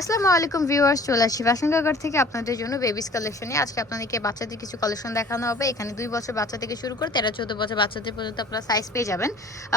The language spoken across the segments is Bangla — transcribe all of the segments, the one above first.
আসসালামু আলাইকুম ভিউয়ার্স, চলে আসছি ফ্যাশনগাগার থেকে আপনাদের জন্য বেবিস কালেকশনে আজকে আপনাদেরকে বাচ্চাদের কিছু কালেকশন দেখানো হবে। এখানে দুই বছর বাচ্চা থেকে শুরু করে তেরো, চোদ্দ বছর বাচ্চাদের পর্যন্ত আপনারা সাইজ পেয়ে যাবেন।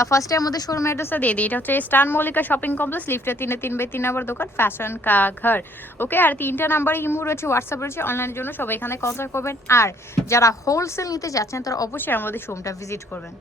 ফার্স্টে আমাদের শোরুম অ্যাড্রেসটা দিয়ে দিই। এটা হচ্ছে স্টান মল্লিকা শপিং কমপ্লেক্স লিফটে তিনে তিন বাই তিন নম্বর দোকান ফ্যাশন কা ঘর। ওকে আর তিনটা নাম্বারে ইমো রয়েছে হোয়াটসঅ্যাপ রয়েছে অনলাইনের জন্য সবাই এখানে কন্ট্যাক্ট করবেন। আর যারা হোলসেল নিতে যাচ্ছেন, তারা অবশ্যই আমাদের শোরুমটা ভিজিট করবেন।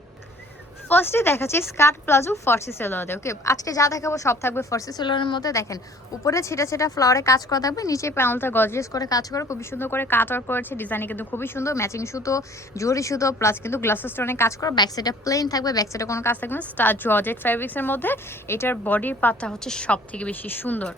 ফার্স্টে দেখাচ্ছি স্কার্ট প্লাজো ফার্সি সেলোয়ারে ওকে আজকে যা দেখাবো সব থাকবে ফার্সি সেলোয়ারের মধ্যে। দেখেন, উপরে ছেটা ছেটা ফ্লাওয়ারে কাজ করা থাকবে, নিচে প্যানেলটা গজেস করে কাজ করে, খুবই সুন্দর করে কাট ওয়ার্ক করেছে ডিজাইনে কিন্তু খুবই সুন্দর ম্যাচিং সুতো জরি সুতো প্লাস কিন্তু গ্লাস স্টোনে কাজ করা ব্যাক সাইডটা প্লেন থাকবে ব্যাক সাইডে কোনো কাজ থাকবে না স্টার জর্জেট ফ্যাব্রিক্সের মধ্যে, এটার বডির পাতটা হচ্ছে সব থেকে বেশি সুন্দর।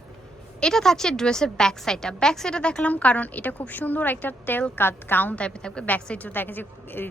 এটা থাকছে ড্রেসের ব্যাক সাইডটা ব্যাক সাইডটা দেখালাম কারণ এটা খুব সুন্দর একটা তেল কাত গাউন টাইপের থাকবে। ব্যাক সাইড যদি দেখা যায়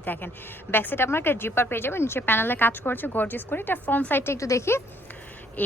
দেখেন। ব্যাক সাইড আপনার একটা জিপার পেয়ে যাবেন, নিচে প্যানেলে কাজ করেছে গর্জিস করে। এটা ফ্রন্ট সাইডটা একটু দেখি।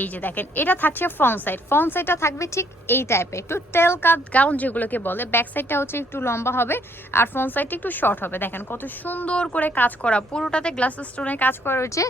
এই যে দেখেন, এটা থাকছে ফ্রন্ট সাইড ফ্রন্ট সাইডটা থাকবে ঠিক এই টাইপের একটু তেল কাট গাউন যেগুলোকে বলে ব্যাক সাইডটা হচ্ছে একটু লম্বা হবে আর ফ্রন্ট সাইডটা একটু শর্ট হবে। দেখেন কত সুন্দর করে কাজ করা, পুরোটাতে গ্লাস স্টোনের কাজ করা রয়েছে।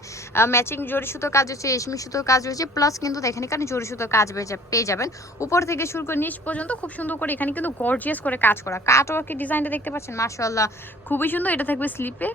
ম্যাচিং জরি সুতো কাজ হচ্ছে, রেশমি সুতোর কাজ রয়েছে প্লাস কিন্তু দেখেন এখানে জরি সুতোর কাজ পেয়ে যাবেন। উপর থেকে শুরু করে নিচ পর্যন্ত খুব সুন্দর করে এখানে কিন্তু গর্জিয়াস করে কাজ করা। কাট ওয়ার্কের ডিজাইনটা দেখতে পাচ্ছেন? মাশাআল্লাহ, খুবই সুন্দর। এটা থাকবে স্লিপে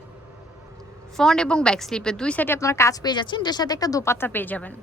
ফ্রন্ট এবং ব্যাক স্লিপে দুই সাইডে আপনারা কাজ পেয়ে যাচ্ছেন যার সাথে একটা দোপাত্তা পেয়ে যাবেন।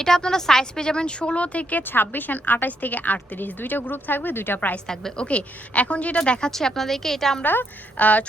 এটা আপনারা সাইজ পেয়ে যাবেন ষোলো থেকে ছাব্বিশ অ্যান্ড আঠাশ থেকে আটত্রিশ। দুইটা গ্রুপ থাকবে, দুইটা প্রাইস থাকবে। ওকে এখন যেটা দেখাচ্ছি আপনাদেরকে, এটা আমরা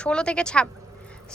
ষোলো থেকে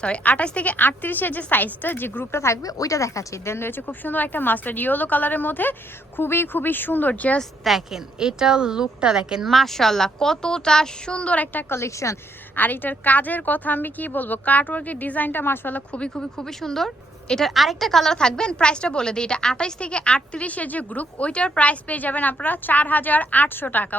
সরি আঠাশ থেকে আটত্রিশের যে সাইজটা যে গ্রুপটা থাকবে, ওইটা দেখাচ্ছি। দেন রয়েছে খুব সুন্দর একটা মাস্টার্ড ইয়েলো কালারের মধ্যে। খুবই খুবই সুন্দর জাস্ট দেখেন, এটা লুকটা দেখেন মাশাল্লাহ কতটা সুন্দর একটা কালেকশন আর এটার কাজের কথা আমি কি বলব? কার্টওয়ার্কের ডিজাইনটা মাশাল্লাহ খুবই খুবই খুবই সুন্দর। এটার আরেকটা কালার থাকবে প্রাইসটা বলে দিই, এটা আঠাইশ থেকে আটত্রিশের যে গ্রুপ ওইটার প্রাইস পেয়ে যাবেন আপনারা চার হাজার আটশো টাকা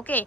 ওকে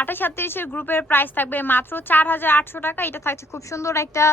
আঠাশ আটত্রিশের গ্রুপের প্রাইস থাকবে মাত্র চার হাজার আটশো টাকা। এটা থাকছে খুব সুন্দর একটা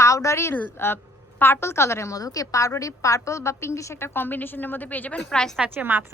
পাউডারি পার্পল কালারের মধ্যে। ওকে পাউডারি পার্পল বা পিঙ্কিশ একটা কম্বিনেশনের মধ্যে পেয়ে যাবেন। প্রাইস থাকছে মাত্র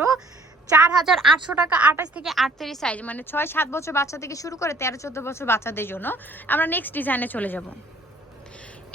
চার হাজার আটশো টাকা আঠাশ থেকে আটত্রিশ সাইজ মানে ছয় সাত বছর বাচ্চা থেকে শুরু করে তেরো চোদ্দ বছর বাচ্চাদের জন্য আমরা নেক্সট ডিজাইনে চলে যাব।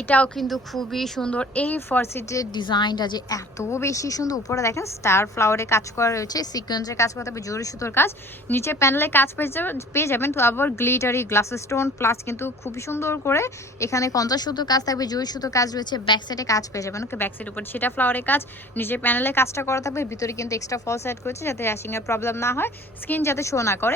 এটাও কিন্তু খুবই সুন্দর। এই ফরসিটের ডিজাইনটা যে এত বেশি সুন্দর, উপরে দেখেন স্টার ফ্লাওয়ারে কাজ করা রয়েছে, সিকোয়েন্সের কাজ করা হবে জরি সুতোর কাজ। নিচে প্যানেলে কাজ পেয়ে যাবেন পেয়ে যাবেন তো আবার গ্লিটারি, গ্লাস স্টোন, প্লাস কিন্তু খুবই সুন্দর করে এখানে পঞ্চাশ সুতোর কাজ থাকবে জরি সুতোর কাজ রয়েছে, ব্যাক সাইডে কাজ পেয়ে যাবেন। ওকে, ব্যাক সাইড উপরে সেটা ফ্লাওয়ারের কাজ, নিচে প্যানেলে কাজটা করা থাকবে, ভিতরে কিন্তু এক্সট্রা ফল সাইড করেছে যাতে র্যাশিংয়ের প্রবলেম না হয় স্কিন যাতে শো না করে,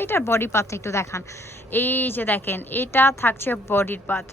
এটার বডি পার্টটা একটু দেখান। এই যে দেখেন, এটা থাকছে বডির পার্ট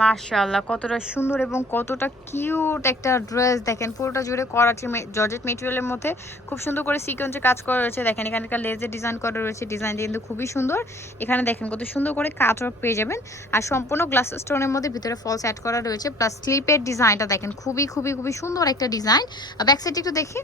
মাশাআল্লাহ, কতটা সুন্দর এবং কতটা কিউট একটা ড্রেস। দেখেন, পুরোটা জুড়ে করাচি জর্জেট মেটেরিয়ালের মধ্যে খুব সুন্দর করে সিকোয়েন্সে কাজ করা রয়েছে। দেখেন এখানে একটা লেজের ডিজাইন করা রয়েছে, ডিজাইনটা কিন্তু খুবই সুন্দর। এখানে দেখেন, কত সুন্দর করে কাজ পেয়ে যাবেন। আর সম্পূর্ণ গ্লাস স্টোনের মধ্যে ভিতরে ফলস অ্যাড করা রয়েছে, প্লাস স্লিপের ডিজাইনটা দেখেন, খুবই খুবই খুবই সুন্দর একটা ডিজাইন। ব্যাক সাইড একটু দেখি।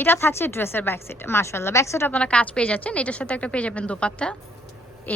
এটা থাকছে ড্রেসের ব্যাক সাইড মাশাআল্লাহ। ব্যাক সাইড আপনারা কাজ পেয়ে যাচ্ছেন, এটার সাথে একটা পেয়ে যাবেন দোপাট্টা।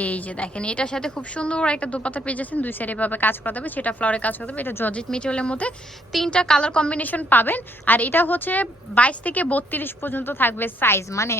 এই যে দেখেন, এটার সাথে খুব সুন্দর একটা দুপাতা পেয়ে যাচ্ছেন। দুই সাইডে ভাবে কাজ করা হবে, সেটা ফ্লোরে কাজ করা হবে। এটা জর্জেট মেটেরিয়ালের মধ্যে তিনটা কালার কম্বিনেশন পাবেন। আর এটা হচ্ছে বাইশ থেকে বত্রিশ পর্যন্ত থাকবে সাইজ মানে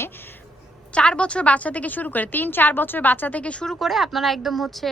চার বছর বাচ্চা থেকে শুরু করে, তিন চার বছর বাচ্চা থেকে শুরু করে আপনারা একদম হচ্ছে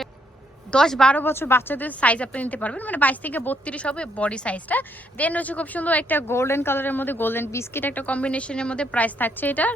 দশ বারো বছর বাচ্চাদের সাইজ আপনি নিতে পারবেন। মানে বাইশ থেকে বত্রিশ হবে বডি সাইজটা দেন রয়েছে খুব সুন্দর একটা গোল্ডেন কালারের মধ্যে গোল্ডেন বিস্কিট একটা কম্বিনেশনের মধ্যে প্রাইস থাকছে এটার।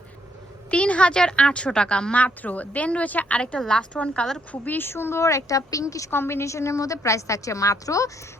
তিন হাজার আটশো টাকা মাত্র। দেন রয়েছে আরেকটা লাস্ট ওয়ান কালার খুবই সুন্দর একটা পিঙ্কিশ কম্বিনেশনের মধ্যে প্রাইস থাকছে মাত্র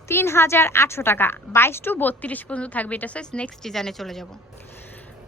তিন হাজার আটশো টাকা। বাইশ টু বত্রিশ পর্যন্ত থাকবে এটা সাইজ নেক্সট ডিজাইনে চলে যাব।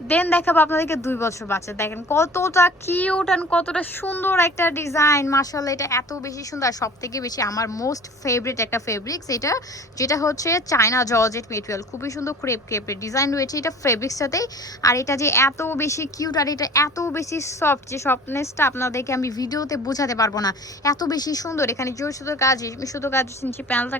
দেন দেখাবো আপনাদেরকে দুই বছর বাচ্চা দেখেন কতটা কিউট অ্যান্ড কতটা সুন্দর একটা ডিজাইন মার্শাল এটা এত বেশি সুন্দর। সব থেকে বেশি আমার মোস্ট ফেভারিট একটা ফেব্রিক্স এটা, যেটা হচ্ছে চায়না জর্জেট মেটেরিয়াল খুবই সুন্দর ক্রেপ ক্রেপের ডিজাইন রয়েছে এটা ফেব্রিক্সটাতেই আর এটা যে এত বেশি কিউট আর এটা এত বেশি সফট যে সফটনেসটা আপনাদেরকে আমি ভিডিওতে বোঝাতে পারব না। এত বেশি সুন্দর। এখানে জোর সুতো কাজ সুতো কাজ নিচে প্যানেলটা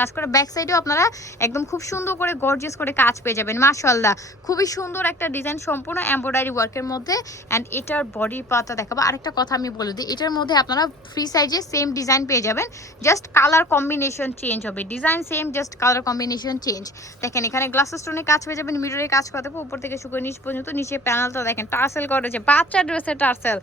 কাজ করে। ব্যাক সাইডেও আপনারা একদম খুব সুন্দর করে গর্জিয়াস করে কাজ পেয়ে যাবেন। মাশাল্লাহ খুবই সুন্দর একটা ডিজাইন সম্পূর্ণ এমব্রয়ডারি ওয়ার্কের মধ্যে অ্যান্ড এটার বডি পাতা দেখাবো। আরেকটা কথা আমি বলে দিই, এটার মধ্যে আপনারা ফ্রি সাইজে সেম ডিজাইন পেয়ে যাবেন জাস্ট কালার কম্বিনেশন চেঞ্জ হবে। Design same just colour combination change দেখেন, এখানে গ্লাস স্টোনের কাজ পেয়ে যাবেন মিররে কাজ করতে উপর থেকে শুকিয়ে নিচ পর্যন্ত, নিচে প্যানেলটা দেখেন টার্সেল করেছে বাচ্চা ড্রেসের টার্সেল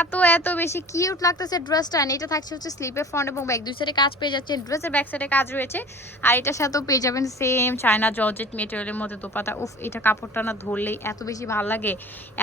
এত এত বেশি কিউট লাগতেছে ড্রেসটা এটা থাকছে হচ্ছে স্লিপের ফ্রন্ট এবং ব্যাক দুই সাইডে কাজ পেয়ে যাচ্ছে ড্রেসের ব্যাক সাইডে কাজ রয়েছে, আর এটার সাথেও পেয়ে যাবেন সেম চায়না জর্জেট মেটেরিয়ালের মধ্যে দোপাতা। উফ, এটা কাপড়টা না ধরলেই এত বেশি ভালো ভালো লাগে।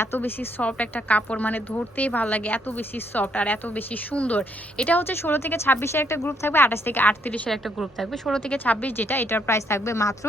এত বেশি সফট একটা কাপড় মানে ধরতেই ভালো লাগে, এত বেশি সফট আর এত বেশি সুন্দর। এটা হচ্ছে ষোলো থেকে ছাব্বিশের একটা গ্রুপ থাকবে, আঠাশ থেকে আটত্রিশের একটা গ্রুপ থাকবে। ষোলো থেকে ছাব্বিশ যেটা, এটার প্রাইস থাকবে মাত্র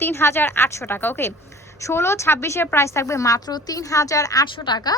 তিন হাজার আটশো টাকা ওকে ষোলো, ছাব্বিশের প্রাইস থাকবে মাত্র তিন হাজার আটশো টাকা।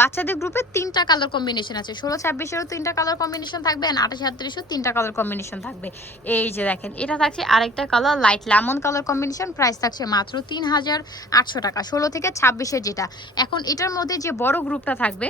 বাচ্চাদের গ্রুপে তিনটা কালার কম্বিনেশন আছে। ষোলো, ছাব্বিশেরও তিনটা কালার কম্বিনেশন থাকবে আর আঠাশ, আটত্রিশেও তিনটা কালার কম্বিনেশন থাকবে। এই যে দেখেন, এটা থাকছে আরেকটা colour light lemon colour combination price থাকছে মাত্র তিন হাজার আটশো টাকা। ষোলো থেকে ছাব্বিশের যেটা। এখন এটার মধ্যে যে বড় গ্রুপটা থাকবে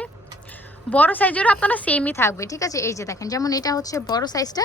বড় সাইজেরও আপনারা সেমই থাকবে, ঠিক আছে? এই যে দেখেন, যেমন এটা হচ্ছে বড় সাইজটা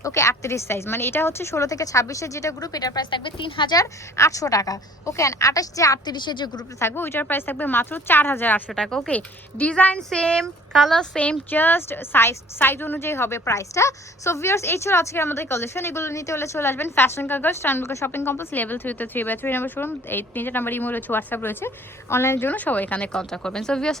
ওকে, আটত্রিশ সাইজ মানে এটা হচ্ছে ষোলো থেকে ছাব্বিশের যেটা গ্রুপ এটার প্রাইস থাকবে তিন হাজার আটশো টাকা, ওকে? আঠাশ যে আটত্রিশের যে গ্রুপটা থাকবে, ওইটার প্রাইস থাকবে মাত্র চার হাজার আটশো টাকা, okay? Design same colour same just size size অনুযায়ী হবে প্রাইসটা সো ভিউয়ার্স এই ছিল আজকে আমাদের কালেকশন এগুলো নিতে হলে চলে আসবেন ফ্যাশন কাগজ টানবুকা শপিং কমপ্লেক্স লেভেল থ্রিতে থ্রি বাই থ্রি নাম্বার শুরু এই তিনটে নাম্বার ইমো রয়েছে হোয়াটসঅ্যাপ রয়েছে। অনলাইনের জন্য সবাই এখানে কন্ট্যাক্ট করবেন। সো ভিউয়ার্স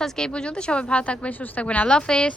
আজকে এই পর্যন্ত। সবাই ভালো থাকবেন, সুস্থ থাকবেন। আল্লাহ হাফেজ।